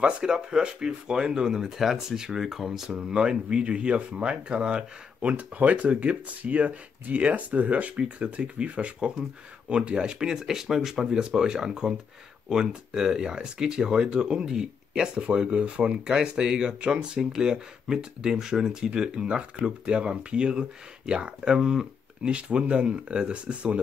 Was geht ab, Hörspielfreunde und damit herzlich willkommen zu einem neuen Video hier auf meinem Kanal. Und heute gibt's hier die erste Hörspielkritik, wie versprochen. Und ja, ich bin jetzt echt mal gespannt, wie das bei euch ankommt. Und äh, ja, es geht hier heute um die erste Folge von Geisterjäger John Sinclair mit dem schönen Titel Im Nachtclub der Vampire. Ja, ähm, nicht wundern, äh, das ist so eine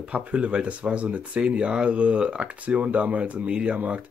Papphülle, weil das war so eine 10 Jahre Aktion damals im Mediamarkt.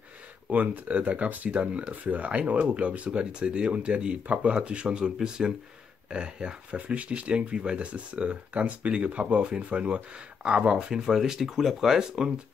Und äh, da gab es die dann für 1 Euro, glaube ich, sogar die CD. Und der, die Pappe hat sich schon so ein bisschen äh, ja, verflüchtigt irgendwie, weil das ist äh, ganz billige Pappe auf jeden Fall nur. Aber auf jeden Fall richtig cooler Preis. Und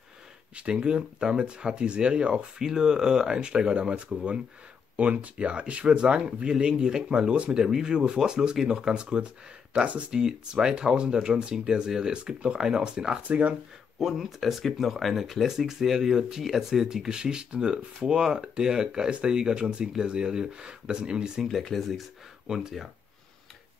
ich denke, damit hat die Serie auch viele äh, Einsteiger damals gewonnen. Und ja, ich würde sagen, wir legen direkt mal los mit der Review. Bevor es losgeht, noch ganz kurz. Das ist die 2000er John Sinclair Serie. Es gibt noch eine aus den 80ern und es gibt noch eine Classic-Serie, die erzählt die Geschichte vor der Geisterjäger John Sinclair-Serie. Und das sind eben die Sinclair Classics. Und ja,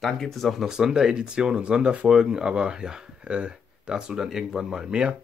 dann gibt es auch noch Sondereditionen und Sonderfolgen, aber ja, äh, dazu dann irgendwann mal mehr.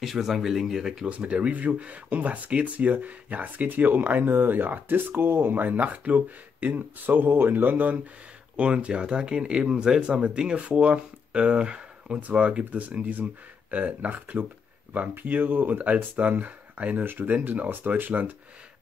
Ich würde sagen, wir legen direkt los mit der Review. Um was geht's hier? Ja, es geht hier um eine ja, Disco, um einen Nachtclub in Soho in London. Und ja, da gehen eben seltsame Dinge vor. Äh, und zwar gibt es in diesem äh, Nachtclub Vampire und als dann eine Studentin aus Deutschland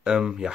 ähm, ja,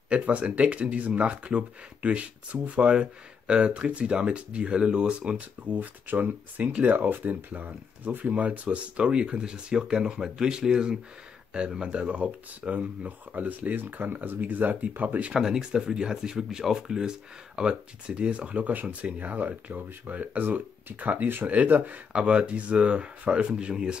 etwas entdeckt in diesem Nachtclub durch Zufall, äh, tritt sie damit die Hölle los und ruft John Sinclair auf den Plan. So viel mal zur Story. Ihr könnt euch das hier auch gerne nochmal durchlesen äh, wenn man da überhaupt ähm, noch alles lesen kann. Also wie gesagt, die Pappe, ich kann da nichts dafür, die hat sich wirklich aufgelöst, aber die CD ist auch locker schon zehn Jahre alt, glaube ich, weil, also die, die ist schon älter, aber diese Veröffentlichung hier ist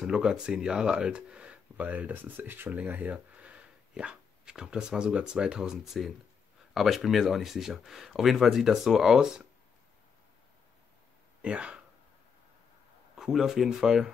schon locker zehn Jahre alt, weil das ist echt schon länger her. Ja, ich glaube, das war sogar 2010. Aber ich bin mir jetzt auch nicht sicher. Auf jeden Fall sieht das so aus. Ja. Cool auf jeden Fall.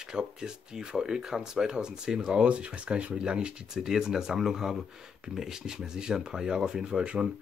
Ich glaube, die VÖ kam 2010 raus. Ich weiß gar nicht, wie lange ich die CD jetzt in der Sammlung habe. Bin mir echt nicht mehr sicher. Ein paar Jahre auf jeden Fall schon.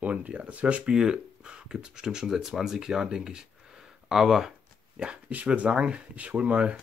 Und ja, das Hörspiel gibt es bestimmt schon seit 20 Jahren, denke ich. Aber ja, ich würde sagen, ich hole mal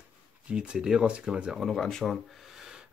die CD raus. Die können wir uns ja auch noch anschauen.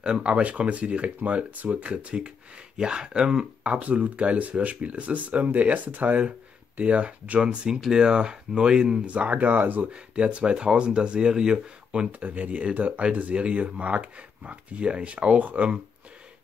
Ähm, aber ich komme jetzt hier direkt mal zur Kritik. Ja, ähm, absolut geiles Hörspiel. Es ist ähm, der erste Teil der John Sinclair neuen Saga, also der 2000er Serie. Und äh, wer die älter, alte Serie mag, mag die hier eigentlich auch. Ähm,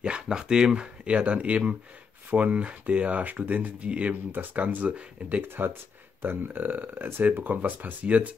ja, nachdem er dann eben von der Studentin, die eben das Ganze entdeckt hat, dann äh, erzählt bekommt, was passiert,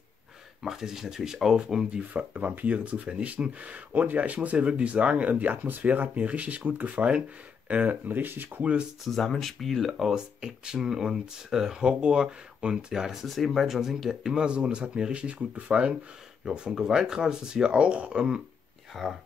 macht er sich natürlich auf, um die Vampire zu vernichten. Und ja, ich muss ja wirklich sagen, ähm, die Atmosphäre hat mir richtig gut gefallen äh, ein richtig cooles Zusammenspiel aus Action und äh, Horror. Und ja, das ist eben bei John Sinclair immer so und das hat mir richtig gut gefallen. Ja, vom Gewaltgrad ist es hier auch, ähm, ja,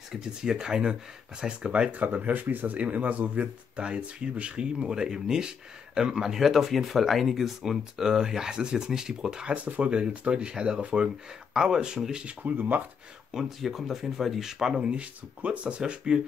es gibt jetzt hier keine, was heißt Gewaltgrad? Beim Hörspiel ist das eben immer so, wird da jetzt viel beschrieben oder eben nicht. Ähm, man hört auf jeden Fall einiges und äh, ja, es ist jetzt nicht die brutalste Folge, da gibt es deutlich härtere Folgen, aber ist schon richtig cool gemacht und hier kommt auf jeden Fall die Spannung nicht zu kurz. Das Hörspiel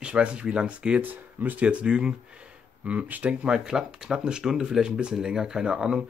ich weiß nicht, wie lang es geht. Müsst ihr jetzt lügen. Hm, ich denke mal knapp, knapp eine Stunde, vielleicht ein bisschen länger, keine Ahnung.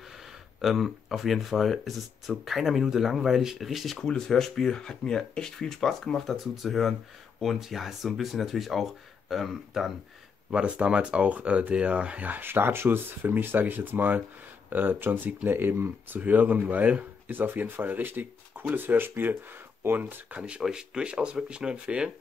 Ähm, auf jeden Fall ist es zu keiner Minute langweilig. Richtig cooles Hörspiel. Hat mir echt viel Spaß gemacht dazu zu hören. Und ja, ist so ein bisschen natürlich auch ähm, dann war das damals auch äh, der ja, Startschuss für mich, sage ich jetzt mal, äh, John Siegler eben zu hören, weil ist auf jeden Fall ein richtig cooles Hörspiel und kann ich euch durchaus wirklich nur empfehlen.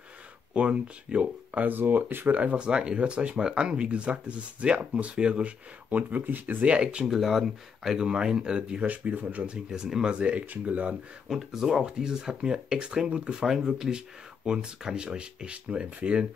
Und jo, also ich würde einfach sagen, ihr hört es euch mal an. Wie gesagt, es ist sehr atmosphärisch und wirklich sehr actiongeladen. Allgemein, äh, die Hörspiele von John Sinclair sind immer sehr actiongeladen. Und so auch dieses hat mir extrem gut gefallen, wirklich. Und kann ich euch echt nur empfehlen.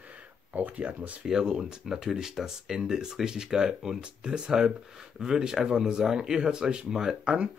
Auch die Atmosphäre und natürlich das Ende ist richtig geil. Und deshalb würde ich einfach nur sagen, ihr hört es euch mal an.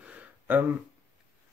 Ähm,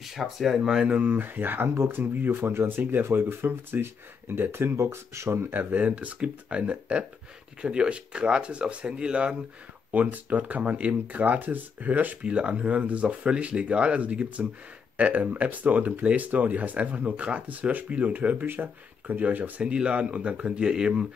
ich habe es ja in meinem ja, Unboxing-Video von John Sinclair Folge 50 in der Tinbox schon erwähnt. Es gibt eine App, die könnt ihr euch gratis aufs Handy laden und dort kann man eben gratis Hörspiele anhören und das ist auch völlig legal. Also die gibt es im äh, App Store und im Play Store und die heißt einfach nur gratis Hörspiele und Hörbücher. Die könnt ihr euch aufs Handy laden und dann könnt ihr eben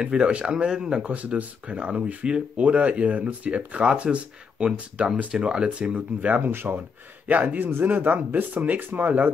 entweder euch anmelden, dann kostet es keine Ahnung wie viel, oder ihr nutzt die App gratis und dann müsst ihr nur alle 10 Minuten Werbung schauen. Ja, in diesem Sinne dann bis zum nächsten Mal.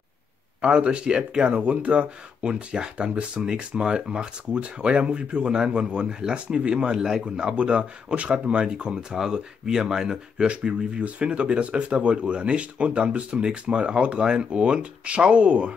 ladet euch die App gerne runter und ja, dann bis zum nächsten Mal. Macht's gut. Euer Moviepyro 911. Lasst mir wie immer ein Like und ein Abo da und schreibt mir mal in die Kommentare, wie ihr meine Hörspiel-Reviews findet, ob ihr das öfter wollt oder nicht. Und dann bis zum nächsten Mal. Haut rein und ciao!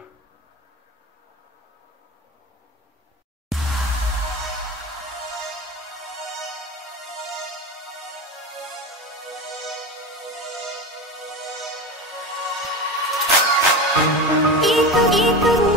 一た